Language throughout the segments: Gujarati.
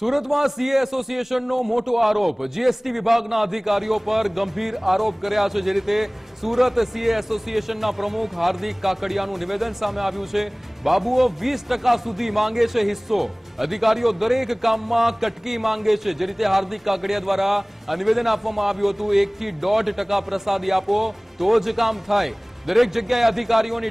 સુરતમાં સીએ એસોસિએશનનો મોટો આરોપ. જીએસટી વિભાગના અધિકારીઓ પર ગંભીર આરોપ કર્યા છે, જે રીતે સુરત સીએ એસોસિએશનના પ્રમુખ હાર્દિક કાકડિયાનું નિવેદન સામે આવ્યું છે. બાબુઓ વીસ સુધી માંગે છે હિસ્સો. અધિકારીઓ દરેક કામમાં કટકી માંગે છે. જે રીતે હાર્દિક કાકડિયા દ્વારા નિવેદન આપવામાં આવ્યું હતું, એકથી દોઢ ટકા પ્રસાદી આપો, તો જ કામ થાય. દરેક જગ્યાએ અધિકારીઓની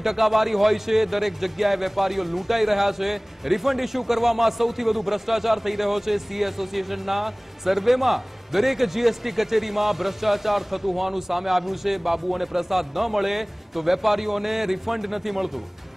ટકાવારી હોય છે, દરેક જગ્યાએ વેપારીઓ લૂંટાઈ રહ્યા છે. રિફંડ ઇસ્યુ કરવામાં સૌથી વધુ ભ્રષ્ટાચાર થઈ રહ્યો છે. સી એસોસિએશનના સર્વેમાં દરેક જીએસટી કચેરીમાં ભ્રષ્ટાચાર થતું હોવાનું સામે આવ્યું છે. બાબુઓને પ્રસાદ ન મળે તો વેપારીઓને રિફંડ નથી મળતું.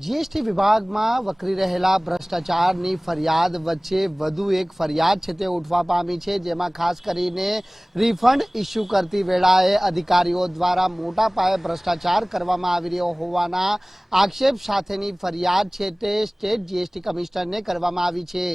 જીએસટી વિભાગમાં વકરી રહેલા ભ્રષ્ટાચારની ફરિયાદ વચ્ચે વધુ એક ફરિયાદ છે તે ઉઠવા પામી છે, જેમાં ખાસ કરીને રિફંડ ઇસ્યુ કરતી વેળાએ અધિકારીઓ દ્વારા મોટા પાયે ભ્રષ્ટાચાર કરવામાં આવી રહ્યો હોવાના આક્ષેપ સાથેની ફરિયાદ છે તે સ્ટેટ જીએસટી કમિશનરને કરવામાં આવી છે.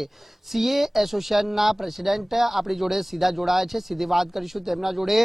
સીએ એસોસિએશનના પ્રેસિડેન્ટ આપણી જોડે સીધા જોડાયા છે. સીધી વાત કરીશું તેમના જોડે.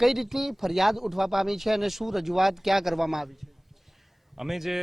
કઈ રીતની ફરિયાદ ઉઠવા પામી છે અને શું રજૂઆત ક્યાં કરવામાં આવી છે? અમે જે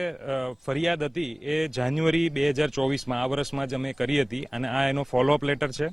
ફરિયાદ હતી એ જાન્યુઆરી બે હજાર ચોવીસમાં, આ વર્ષમાં જ અમે કરી હતી અને આ એનો ફોલોઅપ લેટર છે.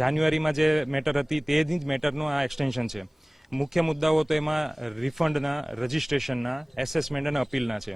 જાન્યુઆરીમાં જે મેટર હતી તે જ મેટરનું આ એક્સટેન્શન છે. મુખ્ય મુદ્દાઓ તો એમાં રિફંડના રજિસ્ટ્રેશનના એસેસમેન્ટ અને અપીલના છે.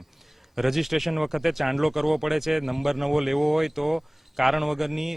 રજિસ્ટ્રેશન વખતે ચાંદલો કરવો પડે છે, નંબર નવો લેવો હોય તો કારણ વગરની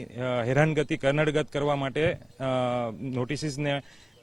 હેરાનગતિ કનડગત કરવા માટે નોટિસીસને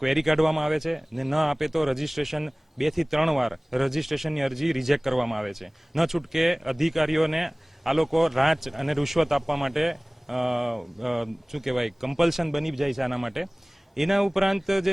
ક્વેરી કાઢવામાં આવે છે ને ન આપે તો રજીસ્ટ્રેશન બેથી ત્રણ વાર રજીસ્ટ્રેશનની અરજી રિજેક્ટ કરવામાં આવે છે. ન છૂટકે અધિકારીઓને આ લોકો રાંચ અને રૂશ્વત આપવા માટે શું કહેવાય કમ્પલ્શન બની જાય છે આના માટે. એના ઉપરાંત જે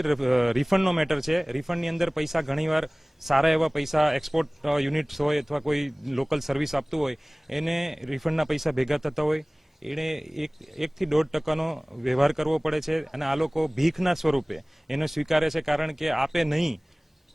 રિફંડનો મેટર છે રિફંડની અંદર પૈસા ઘણીવાર સારા એવા પૈસા એક્સપોર્ટ યુનિટ્સ હોય અથવા કોઈ લોકલ સર્વિસ આપતું હોય, એને રિફંડના પૈસા ભેગા થતા હોય. એણે એક એકથી દોઢ ટકાનો વ્યવહાર કરવો પડે છે અને આ લોકો ભીખના સ્વરૂપે એને સ્વીકારે છે કારણ કે આપે નહીં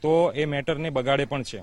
તો એ મેટરને બગાડે પણ છે.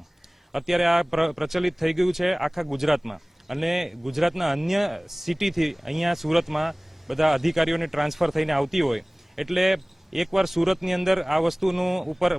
અત્યારે આ પ્ર- પ્રચલિત થઈ ગયું છે આખા ગુજરાતમાં અને ગુજરાતના અન્ય સિટીથી અહીંયા સુરતમાં બધા અધિકારીઓને ટ્રાન્સફર થઈને આવતી હોય એટલે એકવાર સુરતની અંદર આ વસ્તુનું ઉપર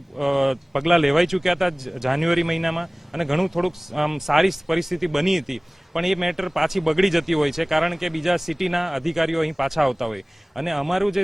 પગલાં લેવાઈ ચૂક્યા હતા જાન્યુઆરી મહિનામાં અને ઘણું થોડુંક સારી પરિસ્થિતિ બની હતી. પણ એ મેટર પાછી બગડી જતી હોય છે, કારણ કે બીજા સિટીના અધિકારીઓ અહીં પાછા આવતા હોય. અને અમારું જે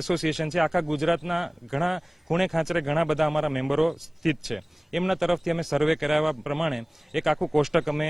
એસોસિએશન છે, આખા ગુજરાતના ઘણા ખૂણે ખાંચરે ઘણા બધા અમારા મેમ્બરો સ્થિત છે. એમના તરફથી અમે સર્વે કરાવવા પ્રમાણે એક આખું કોષ્ટક અમે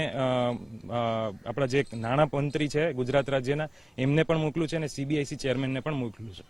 આપણા જે નાણાં મંત્રી છે ગુજરાત રાજ્યના, એમને પણ મોકલ્યું છે અને સીબીઆઈસી ચેરમેનને પણ મોકલ્યું છે.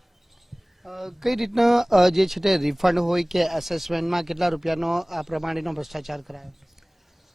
કઈ રીતના જે છે તે રિફંડ હોય કે એસેસમેન્ટમાં કેટલા રૂપિયાનો આ પ્રમાણેનો ભ્રષ્ટાચાર કરાયો?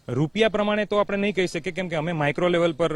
રૂપિયા પ્રમાણે તો આપણે નહીં કહી શકીએ, કેમ કે અમે માઇક્રો લેવલ પર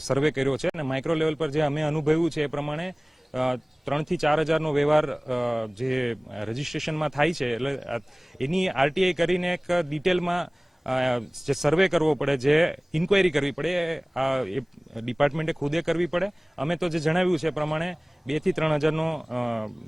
સર્વે કર્યો છે અને માઇક્રો લેવલ પર જે અમે અનુભવ્યું છે એ પ્રમાણે ત્રણથી ચાર હજારનો વ્યવહાર જે રજિસ્ટ્રેશનમાં થાય છે, એટલે એની આરટીઆઈ કરીને એક ડિટેલમાં જે સર્વે કરવો પડે, જે ઇન્ક્વાયરી કરવી પડે એ ડિપાર્ટમેન્ટે ખુદે કરવી પડે. અમે તો જે જણાવ્યું છે પ્રમાણે બેથી ત્રણ હજારનો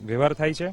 વ્યવહાર થાય છે.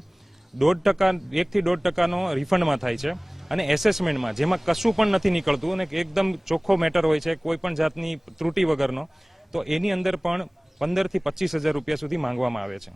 દોઢ ટકા એકથી દોઢ ટકાનો રિફંડમાં થાય છે. અને એસેસમેન્ટમાં જેમાં કશું પણ નથી નીકળતું અને એકદમ ચોખ્ખો મેટર હોય છે, કોઈ પણ જાતની ત્રુટી વગરનો, તો એની અંદર પણ પંદરથી પચીસ હજાર રૂપિયા સુધી માંગવામાં આવે છે.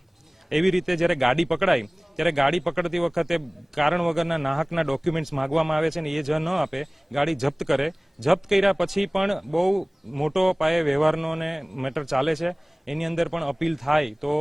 એવી રીતે જ્યારે ગાડી પકડાય, ત્યારે ગાડી પકડતી વખતે કારણ વગરના નાહકના ડોક્યુમેન્ટ્સ માંગવામાં આવે છે ને એ જ ન આપે, ગાડી જપ્ત કરે. જપ્ત કર્યા પછી પણ બહુ મોટો પાયે વ્યવહારનો ને મેટર ચાલે છે. એની અંદર પણ અપીલ થાય તો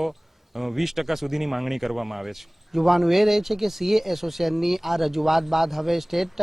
વીસ ટકા સુધીની માંગણી કરવામાં આવે છે. યુવાનું એ રહે છે કે સીએ એસોસિએશનની આ રજૂઆત બાદ હવે સ્ટેટ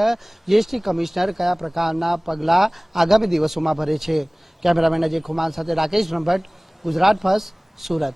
જીએસટી કમિશનર કયા પ્રકારના પગલાં આગામી દિવસોમાં ભરે છે. કેમેરામેન અજય ખુમાન સાથે રાકેશ બ્રહ્મભટ્ટ, ગુજરાત ફર્સ્ટ, સુરત.